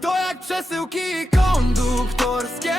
To jak przesyłki konduktorskie.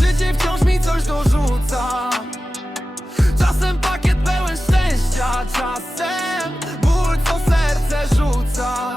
Życie wciąż mi coś dorzuca. Czasem pakiet pełen szczęścia Czasem ból co serce rzuca.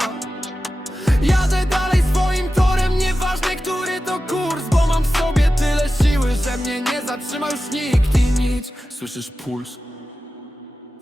Jadę dalej swoim torem Nieważne który to kurs Bo mam w sobie tyle siły Że mnie nie zatrzyma już nikt i nic. Słyszysz puls?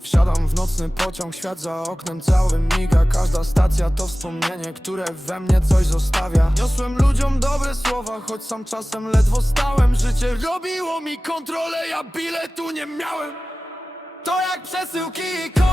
Wsiadam w nocny pociąg, świat za oknem cały miga. Każda stacja to wspomnienie, które we mnie coś zostawia. Niosłem ludziom dobre słowa, choć sam czasem ledwo stałem. Życie robiło mi kontrolę, ja biletu nie miałem. To jak przesyłki konduktorskie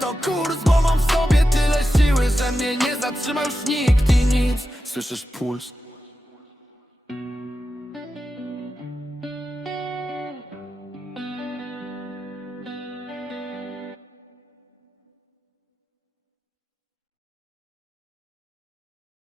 to kurs Bo mam w sobie tyle siły, że mnie nie zatrzyma już nikt i nic Słyszysz puls?